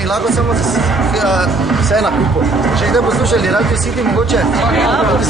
ni lahko samo eh, vse na kupu. Če kdaj poslušali Radio City mogoče?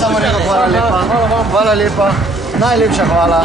Samo rekel hvala lepa. Hvala lepa. Najlepša hvala.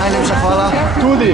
Najlepša hvala. Tudi.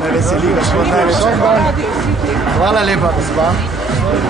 Me veseli, gospod, najlepša hvala. Hvala lepa, gospa.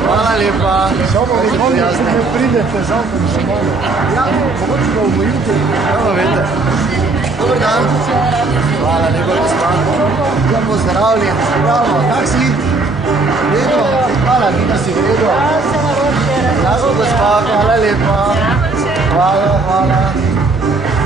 Hvala lepa. Samo Vidite, da jasne. ne pridete z avtom še malo. Ja, mogoče ga omejite. Evo, veste. Dobar dan. Hvala lepa, gospa. Pozdravljen. Bravo, kak si? Redu? Hvala, Nina si v redu. Bravo, gospa, hvala lepa. Hvala, hvala.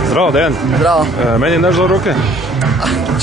Zdravo, Dejan. Zdravo. E, meni ne žal roke.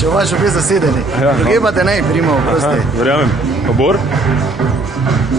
Če vaš obe zasedeni. Ja, Druge no. pa te ne, primo, prosti. verjamem. Obor?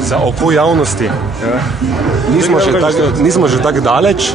Za oko javnosti. Ja. Nismo že Kaj tako že nismo že tako daleč.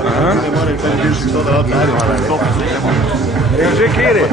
Že kjer je?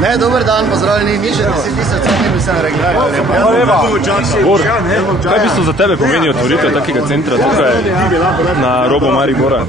Ne, dober dan, pozdravljeni. Ni še 10 tisoč, ne bi se rekli. Hvala lepa. Bor, kaj v bistvu za tebe pomeni otvoritev takega centra tukaj na robu Maribora?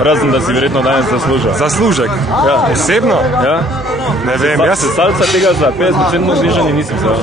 Razen, da si verjetno danes zaslužil. Zaslužek. Ja. Osebno? Ja? Ne vem, Jaz se salca tega za 50% znižanje nisem vzel.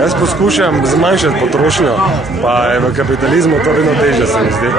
jaz poskušam zmanjšati potrošnjo, pa je v kapitalizmu to vedno težje, se mi zdi.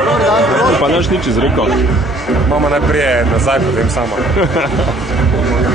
Pa naš nič izrekel. Imamo najprej nazaj, potem samo. Kaj hočeš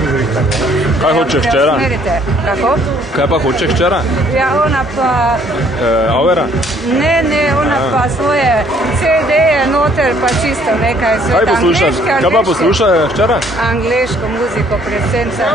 včeraj? Merite. Kako? Kaj pa hočeš včeraj? Ja, ona pa, E, Auvera? ne, ne, ona pa svoje CD-je noter, pa čisto nekaj. Kaj sveta poslušaš? angleške, Kaj pa poslušaš včeraj? Angleško muziko, predvsem sam.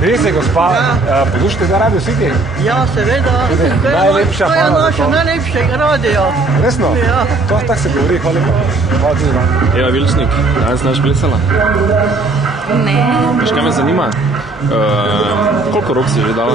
Res je, gospa, ja. poslušajte za Radio City. Ja, seveda. To je, Najlepša to je hvala za naše to. najlepše radio. Resno? Ja. To tako se govori, hvala lepa. Hvala tudi vam. Eva Vilčnik, danes naš plesala. Ne. Veš, kaj me zanima? E, koliko rok si že dala?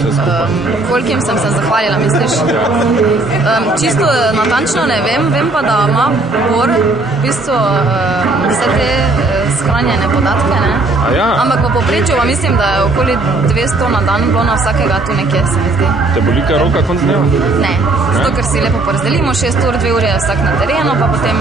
Skupaj. Kolikim sem se zahvalila, misliš? Ja. Um, čisto natančno ne vem, vem pa, da ima Bor v bistvu um, vse te uh, shranjene podatke. Ne? Ja. Ampak po povprečju pa mislim, da je okoli 200 na dan bilo na vsakega tu nekje, se mi zdi. Te boli kaj roka konc dneva? Ne, zato ker si lepo porazdelimo, 6 ur, 2 ure vsak na terenu, pa potem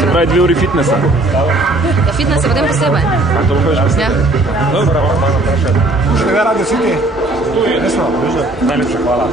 Se pravi dve uri fitnessa. ja, fitness je potem posebej. A to boš posebej? Ja. Dobro. Poslušajte za Radio City. Resno, najlepša hvala.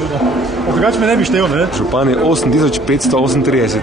Drugače me ne bi štel, ne? Župan je 8538.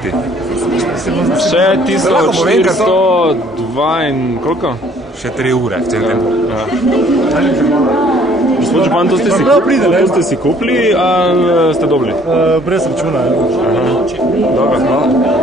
Še Lahko povem, kaj 1402 in koliko? Še 3 ure v celem dnevu. Gospod Župan, to ste si, prav pride, to ste si kupili ali ste dobili? Uh, brez računa. ja. Dobro, hvala.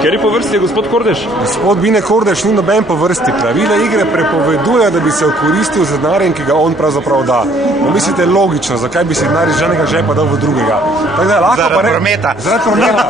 Kjer je po vrsti je gospod Kordež? Gospod Bine Kordeš ni noben po vrsti. Pravila igre prepoveduje, da bi se okoristil z denarjem, ki ga on pravzaprav da. No, mislite logično, zakaj bi si denar iz ženega žepa dal v drugega? Tako da lahko Zaradi pa ne. prometa. Zaradi prometa.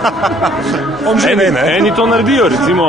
On že ne, ne. Eni to naredijo, recimo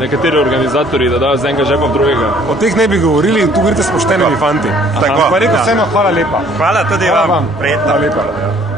nekateri organizatori, da dajo z enega žepa v drugega. O teh ne bi govorili, tu govorite s poštenimi fanti. Tako, Pa rekel ja. vseeno hvala lepa. Hvala tudi Hvala vam. vam. Prijetno. Hvala lepa.